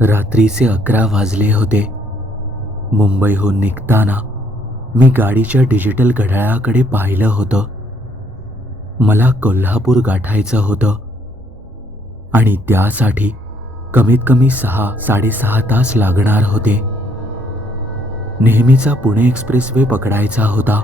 रात्रीचे अकरा वाजले होते. मुंबईहून निघताना मी गाडीच्या डिजिटल घड्याळाकडे पाहिलं होतं. मला कोल्हापूर गाठायचं होतं. आणि त्यासाठी कमीत कमी सहा साडेसहा तास लागणार होते. नेहमीचा पुणे एक्सप्रेसवे पकडायचा होता.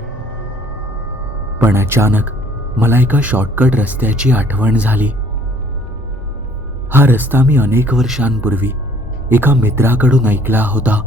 पण अचानक मला एका शॉर्टकट रस्त्याची आठवण झाली. हा रस्ता मी अनेक वर्षांपूर्वी एका मित्राकडून ऐकला होता.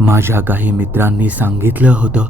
माझ्या काही मित्रांनी सांगितलं होतं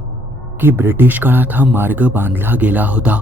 की ब्रिटिश काळात हा मार्ग बांधला गेला होता.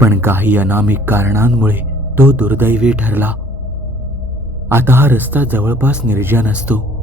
पण काही अनामिक कारणांमुळे तो दुर्दैवी ठरला. आता हा रस्ता जवळपास निर्जन असतो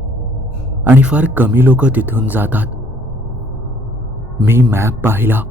आणि फार कमी लोक तिथून जातात. मी मॅप पाहिला.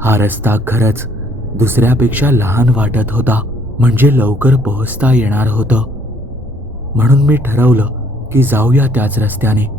हा रस्ता खरंच दुसऱ्यापेक्षा लहान वाटत होता म्हणजे लवकर पोहोचता येणार होतं. म्हणून मी ठरवलं की जाऊया त्याच रस्त्याने.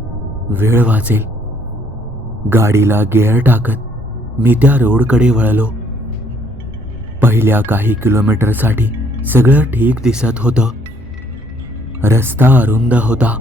वेळ वाचेल. गाडीला गेअर टाकत मी त्या रोडकडे वळलो. पहिल्या काही किलोमीटरसाठी सगळं ठीक दिसत होतं. रस्ता अरुंद होता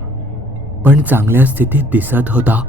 पण चांगल्या स्थितीत दिसत होता.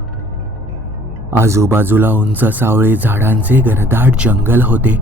आजूबाजूला उंच सावळे झाडांचे घनदाट जंगल होते.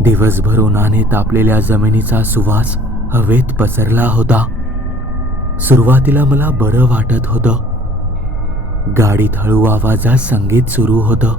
दिवसभर उन्हाने तापलेल्या जमिनीचा सुवास हवेत पसरला होता. सुरुवातीला मला बरं वाटत होतं. गाडीत हळू आवाजात संगीत सुरू होतं.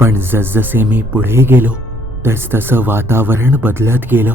पण जसजसे मी पुढे गेलो तसतसं वातावरण बदलत गेलं.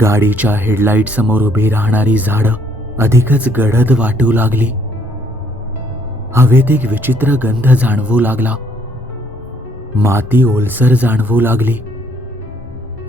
गाडीच्या हेडलाईट समोर उभी राहणारी झाडं अधिकच गडद वाटू लागली. हवेत एक विचित्र गंध जाणवू लागला. माती ओलसर जाणवू लागली.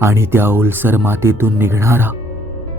आणि त्या ओलसर मातीतून निघणारा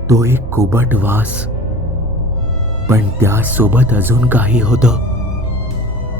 तो एक कुबट वास. पण त्यासोबत अजून काही होतं.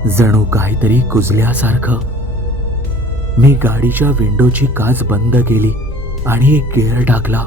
जणू काहीतरी कुजल्यासारखं. मी गाडीच्या विंडोची काच बंद केली आणि एक गिअर टाकला.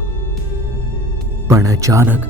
पण अचानक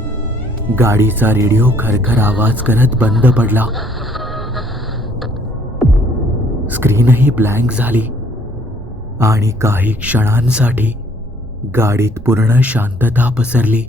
गाडीचा रेडिओ खरखर आवाज करत बंद पडला. स्क्रीनही ब्लँक झाली. आणि काही क्षणांसाठी गाडीत पूर्ण शांतता पसरली.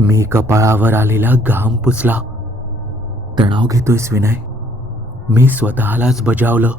मी कपाळावर आलेला घाम पुसला. तणाव घेतोयस विनय. मी स्वतःलाच बजावलं.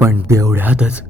पण तेवढ्यातच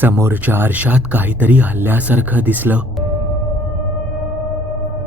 समोरच्या आरशात काहीतरी हल्ल्यासारखं दिसलं.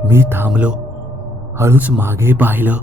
मी थांबलो. हळूच मागे पाहिलं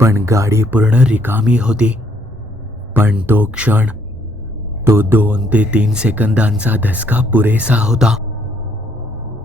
पण गाडी पूर्ण रिकामी होती. पण तो क्षण तो दोन ते तीन सेकंदांचा धसका पुरेसा होता.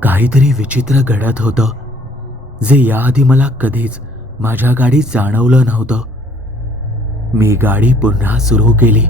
काहीतरी विचित्र घडत होतं. जे याआधी मला कधीच माझ्या गाडीत जाणवलं नव्हतं. मी गाडी पुन्हा सुरू केली.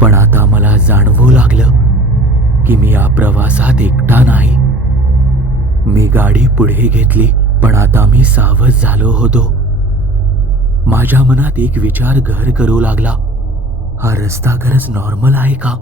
पण आता मला जाणवू लागलं की मी या प्रवासात एकटा नाही. मी गाडी पुढे घेतली पण आता मी सावध झालो होतो. माझ्या मनात एक विचार घर करू लागला. हा रस्ता खरंच नॉर्मल आहे का?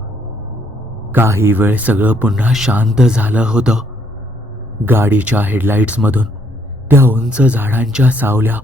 काही वेळ सगळं पुन्हा शांत झालं होतं. गाडीच्या हेडलाईट्समधून त्या उंच झाडांच्या सावल्या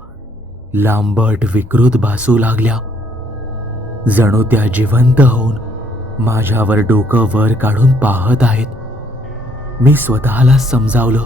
लांबट विकृत भासू लागल्या. जणू त्या जिवंत होऊन माझ्यावर डोकं वर काढून पाहत आहेत. मी स्वतःला समजावलं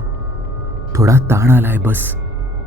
थोडा ताण आलाय बस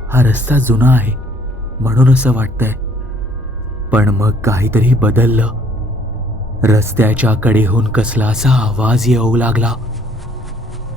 हा रस्ता जुना आहे म्हणून असं वाटतंय. पण मग काहीतरी बदललं. रस्त्याच्या कडेहून कसलासा आवाज येऊ लागला.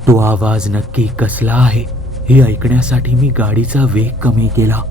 तो आवाज नक्की कसला आहे हे ऐकण्यासाठी मी गाडीचा वेग कमी केला.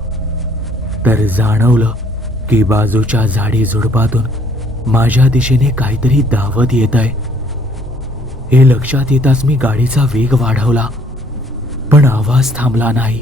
तर जाणवलं की बाजूच्या झाडी झुडपातून माझ्या दिशेने काहीतरी धावत येत आहे हे लक्षात येताच मी गाडीचा वेग वाढवला. पण आवाज थांबला नाही.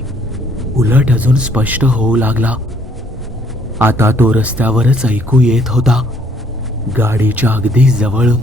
उलट अजून स्पष्ट होऊ लागला. आता तो रस्त्यावरच ऐकू येत होता. गाडीच्या अगदी जवळून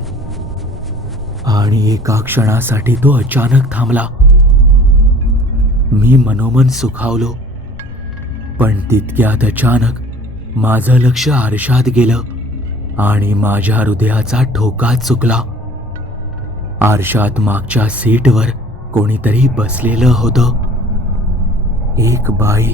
आणि एका क्षणासाठी तो अचानक थांबला. मी मनोमन सुखावलो पण तितक्यात अचानक माझं लक्ष आरशात गेलं आणि माझ्या हृदयाचा ठोका चुकला. आरशात मागच्या सीटवर कोणीतरी बसलेलं होतं. एक बाई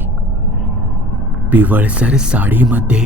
पिवळसर साडीमध्ये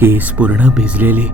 केस पूर्ण भिजलेले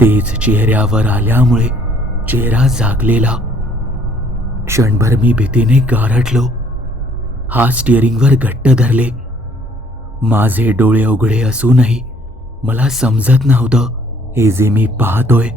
तेच चेहऱ्यावर आल्यामुळे चेहरा जागलेला. क्षणभर मी भीतीने गारटलो हा स्टिअरिंगवर घट्ट धरले. माझे डोळे उघडे असूनही मला समजत नव्हतं हे जे मी पाहतोय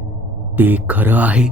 ते खरं आहे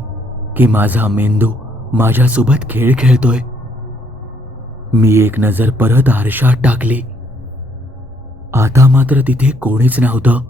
की माझा मेंदू माझ्यासोबत खेळ खेळतोय. मी एक नजर परत आरशात टाकली. आता मात्र तिथे कोणीच नव्हतं.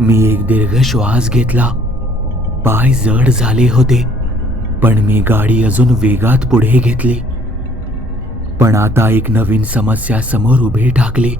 मी एक दीर्घ श्वास घेतला. पाय जड झाले होते पण मी गाडी अजून वेगात पुढे घेतली. पण आता एक नवीन समस्या समोर उभी ठाकली.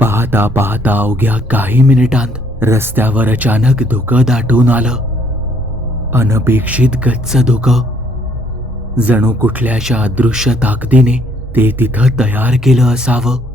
पाहता पाहता अवघ्या काही मिनिटांत रस्त्यावर अचानक धुकं दाटून आलं. अनपेक्षित गच्च धुकं. जणू कुठल्याशा अदृश्य ताकदीने ते तिथं तयार केलं असावं.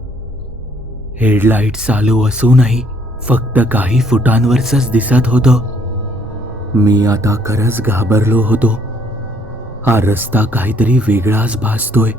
हेडलाईट चालू असूनही फक्त काही फुटांवरच दिसत होतं. मी आता खरंच घाबरलो होतो. हा रस्ता काहीतरी वेगळाच भासतोय.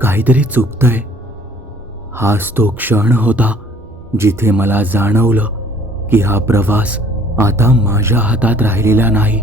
काहीतरी चुकतंय. हाच तो क्षण होता जिथे मला जाणवलं की हा प्रवास आता माझ्या हातात राहिलेला नाही.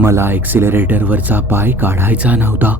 मला एक्सिलरेटरवरचा पाय काढायचा नव्हता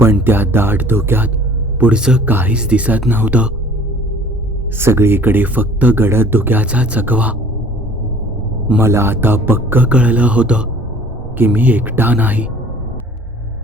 पण त्या दाट धोक्यात पुढचं काहीच दिसत नव्हतं. सगळीकडे फक्त गडद धुक्याचा चकवा. मला आता पक्क कळलं होतं की मी एकटा नाही.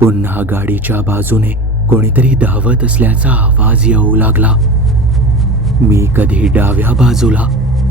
पुन्हा गाडीच्या बाजूने कोणीतरी धावत असल्याचा आवाज येऊ लागला. मी कधी डाव्या बाजूला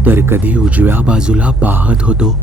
तर कधी उजव्या बाजूला पाहत होतो.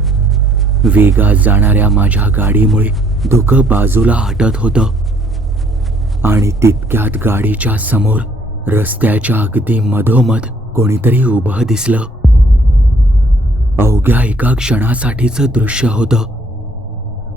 वेगात जाणाऱ्या माझ्या गाडीमुळे धुकं बाजूला हटत होतं. आणि तितक्यात गाडीच्या समोर रस्त्याच्या अगदी मधोमध कोणीतरी उभं दिसलं. अवघ्या एका क्षणासाठीचं दृश्य होतं.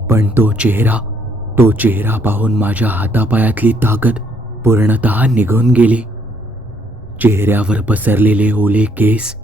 पण तो चेहरा तो चेहरा पाहून माझ्या हातापायातली ताकद पूर्णतः निघून गेली. चेहऱ्यावर पसरलेले ओले केस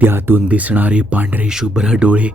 त्यातून दिसणारे पांढरे शुभ्र डोळे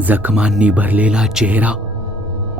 जखमांनी भरलेला चेहरा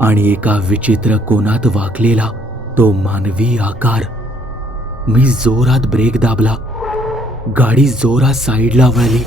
आणि एका विचित्र कोणात वाकलेला तो मानवी आकार. मी जोरात ब्रेक दाबला. गाडी जोरात साईडला वळली.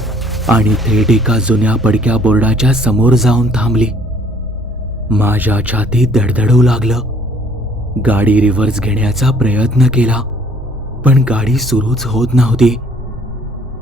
आणि थेट एका जुन्या पडक्या बोर्डाच्या समोर जाऊन थांबली. माझ्या छातीत धडधडू लागलं. गाडी रिव्हर्स घेण्याचा प्रयत्न केला पण गाडी सुरूच होत नव्हती.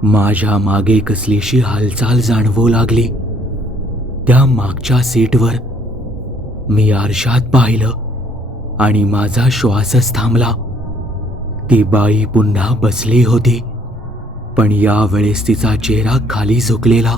माझ्या मागे कसलीशी हालचाल जाणवू लागली. त्या मागच्या सीटवर मी आरशात पाहिलं आणि माझा श्वासच थांबला. ती बाई पुन्हा बसली होती. पण यावेळेस तिचा चेहरा खाली झुकलेला.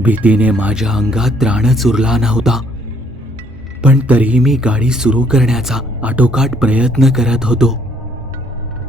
भीतीने माझ्या अंगात त्राणच उरला नव्हता. पण तरीही मी गाडी सुरू करण्याचा आटोकाट प्रयत्न करत होतो.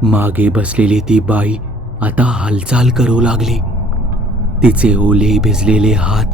मागे बसलेली ती बाई आता हालचाल करू लागली. तिचे ओले भिजलेले हात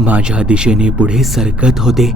माझ्या दिशेने पुढे सरकत होते.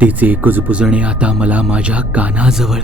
तिचे कुजबुजणे आता मला माझ्या कानाजवळ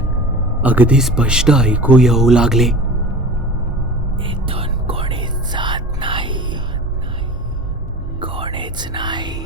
अगदी स्पष्ट ऐकू येऊ लागले. काहीच नाही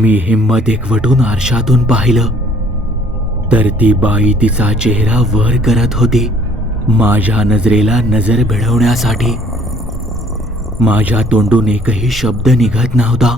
मी हिंमत एकवटून आरशातून पाहिलं. तर ती बाई तिचा चेहरा वर करत होती माझ्या नजरेला नजर भिडवण्यासाठी. माझ्या तोंडून एकही शब्द निघत नव्हता.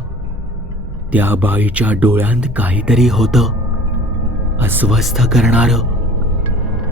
त्या बाईच्या डोळ्यांत काहीतरी होतं अस्वस्थ करणार.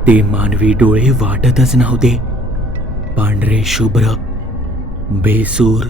ते मानवी डोळे वाटतच नव्हते. पांढरे शुभ्र बेसूर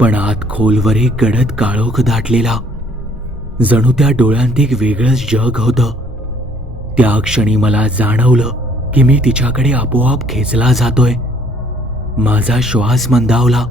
पण आत खोलवर एक गडद काळोख दाटलेला. जणू त्या डोळ्यांत एक वेगळंच जग होतं. त्या क्षणी मला जाणवलं की मी तिच्याकडे आपोआप खेचला जातोय. माझा श्वास मंदावला.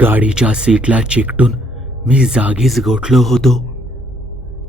गाडीच्या सीटला चिकटून मी जागीच गोठलो होतो.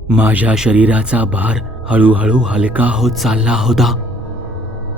माझ्या शरीराचा भार हळूहळू हलका होत चालला होता.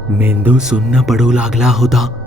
मेंदू सुन्न पडू लागला होता.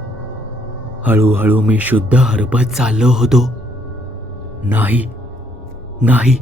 हळूहळू मी शुद्ध हरपत चाललो होतो. नाही नाही.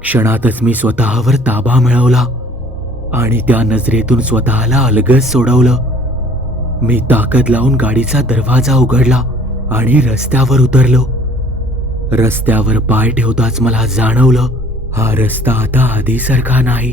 क्षणातच मी स्वतःवर ताबा मिळवला आणि त्या नजरेतून स्वतःला अलगच सोडवलं. मी ताकद लावून गाडीचा दरवाजा उघडला आणि रस्त्यावर उतरलो. रस्त्यावर पाय ठेवताच मला जाणवलं हा रस्ता आता आधीसारखा नाही.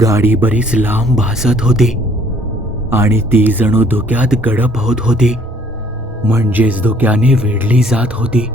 गाडी बरीच लांब भासत होती आणि ती जणू धुक्यात गडप होत होती. म्हणजेच धुक्याने वेढली जात होती.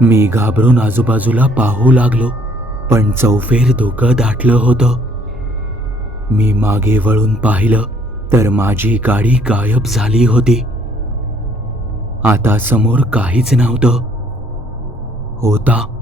मी घाबरून आजूबाजूला पाहू लागलो पण चौफेर धोकं दाटलं होतं. मी मागे वळून पाहिलं तर माझी गाडी गायब झाली होती. आता समोर काहीच नव्हतं. होता.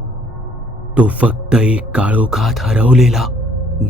तो फक्त एक काळोखात हरवलेला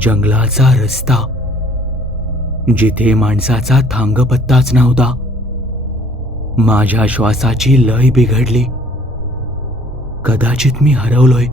जंगलाचा रस्ता. जिथे माणसाचा थांगपत्ताच नव्हता. माझ्या श्वासाची लय बिघडली. कदाचित मी हरवलोय.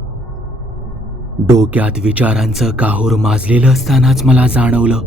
डोक्यात विचारांचं काहूर माजलेलं असतानाच मला जाणवलं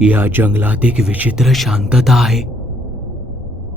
या जंगलात एक विचित्र शांतता आहे.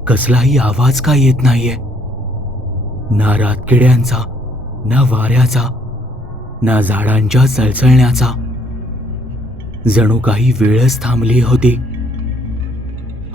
कसलाही आवाज का येत नाहीये? ना रातकिड्यांचा ना वाऱ्याचा ना झाडांच्या चळचळण्याचा जणू काही वेळच थांबली होती.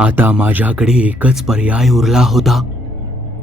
आता माझ्याकडे एकच पर्याय उरला होता.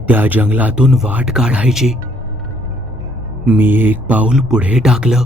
त्या जंगलातून वाट काढायची. मी एक पाऊल पुढे टाकलं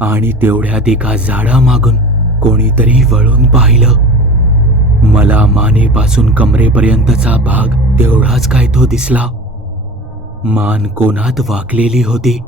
आणि तेवढ्यात एका झाडामागून कोणीतरी वळून पाहिलं. मला मानेपासून कमरेपर्यंतचा भाग तेवढाच काय तो दिसला. मान कोणात वाकलेली होती?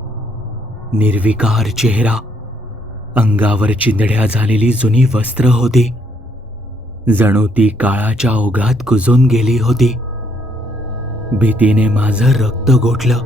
निर्विकार चेहरा. अंगावर चिंदड्या झालेली जुनी वस्त्र होती. जणू ती काळाच्या ओघात कुजून गेली होती. भीतीने माझं रक्त गोठलं.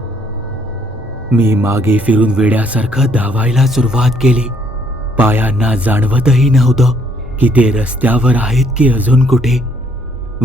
मी मागे फिरून वेड्यासारखं धावायला सुरुवात केली. पायांना जाणवतही नव्हतं की ते रस्त्यावर आहेत की अजून कुठे.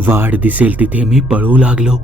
वाढ दिसेल तिथे मी पळू लागलो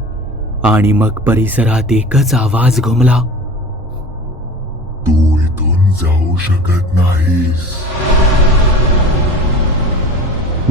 आणि मग परिसरात एकच आवाज घुमला. तू इथून जाऊ शकत नाहीस.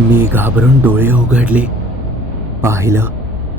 मी घाबरून डोळे उघडले. पाहिलं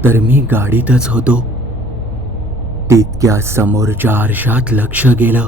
तर मी गाडीतच होतो. तितक्या समोरच्या आरशात लक्ष गेलं.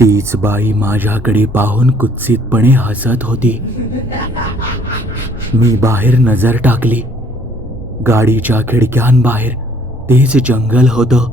तीच बाई माझ्याकडे पाहून कुत्सितपणे हसत होती. मी बाहेर नजर टाकली. गाडीच्या खिडक्यांबाहेर तेच जंगल होतं.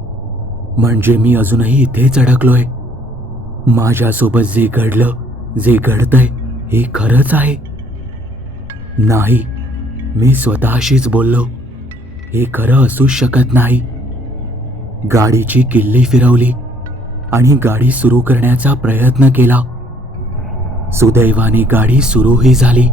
म्हणजे मी अजूनही इथेच अडकलोय. माझ्यासोबत जे घडलं जे घडतंय हे खरंच आहे. नाही मी स्वतःशीच बोललो. हे खरं असूच शकत नाही. गाडीची किल्ली फिरवली आणि गाडी सुरू करण्याचा प्रयत्न केला. सुदैवाने गाडी सुरूही झाली.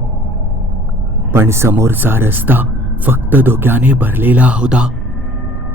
पण समोरचा रस्ता फक्त धोक्याने भरलेला होता.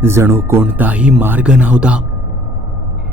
जणू कोणताही मार्ग नव्हता.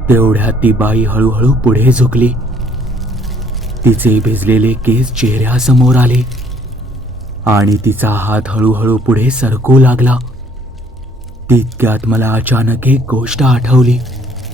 तेवढ्यात ती बाई हळूहळू पुढे झुकली. तिचे भिजलेले केस चेहऱ्यासमोर आले. आणि तिचा हात हळूहळू पुढे सरकू लागला. तितक्यात मला अचानक एक गोष्ट आठवली.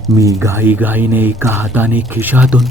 मी घाईघाईने एका हाताने खिशातून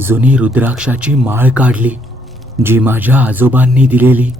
जुनी रुद्राक्षाची माळ काढली जी माझ्या आजोबांनी दिलेली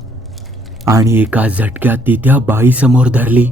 आणि एका झटक्यात ती त्या बाईसमोर धरली.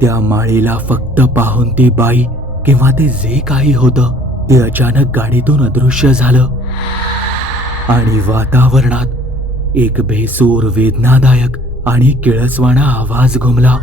त्या माळेला फक्त पाहून ती बाई किंवा ते जे काही होतं ते अचानक गाडीतून अदृश्य झालं. आणि वातावरणात एक भेसूर वेदनादायक आणि किळसवाणा आवाज घुमला.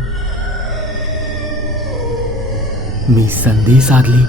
मी संधी साधली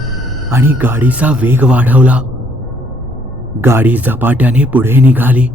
आणि गाडीचा वेग वाढवला. गाडी झपाट्याने पुढे निघाली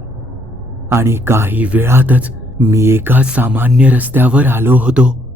आणि काही वेळातच मी एका सामान्य रस्त्यावर आलो होतो.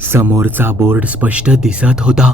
समोरचा बोर्ड स्पष्ट दिसत होता.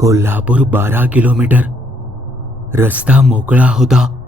कोल्हापूर बारा किलोमीटर. रस्ता मोकळा होता.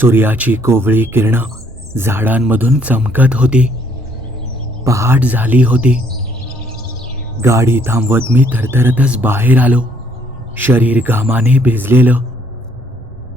सूर्याची कोवळी किरणं झाडांमधून चमकत होती. पहाट झाली होती. गाडी थांबवत मी थरथरतच बाहेर आलो. शरीर घामाने भिजलेलं.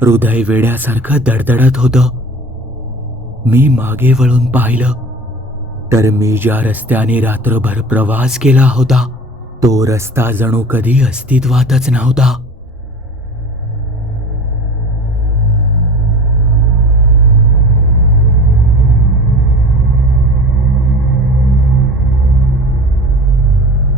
हृदय वेड्यासारखं दडदडत होतं. मी मागे वळून पाहिलं. तर मी ज्या रस्त्याने रात्रभर प्रवास केला होता तो रस्ता जणू कधी अस्तित्वातच नव्हता.